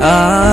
Ah.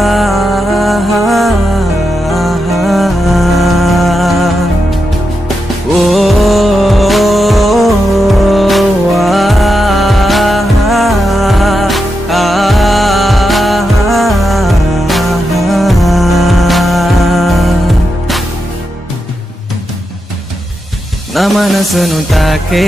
నా మనసును తాకే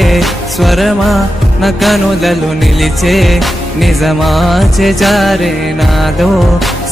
స్వరమా నా కనులలో నిలిచే నిజమా చేజారే నాదో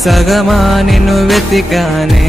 సగమా నిన్ను వెతికానే.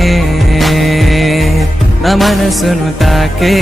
నా మనసును తాకే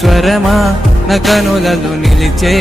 స్వరమా నా కనులలో నిలిచే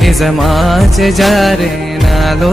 నిజమా చేజారే నాలో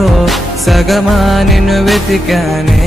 సగమా నిన్ను వెతికానే.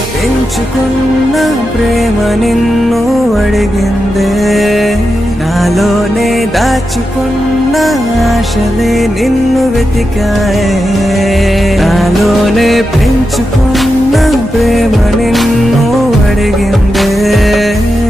పెంచుకున్న ప్రేమ నిన్ను అడిగిందే. నాలోనే దాచుకున్న ఆశలే నిన్ను వెతికాయే. నాలోనే పెంచుకున్న ప్రేమ నిన్ను అడిగిందే.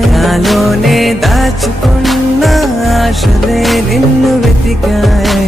నాలోనే దాచుకున్న ఆశలే నిన్ను వెతికాయే.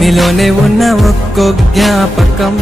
నీలోనే ఉన్న ఒక్కో జ్ఞాపకం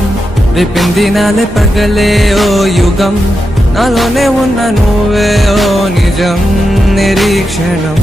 రేపింది నాలే పగలే ఓ యుగం. నాలోనే ఉన్న నువ్వే ఓ నిజం. నిరీక్షణం.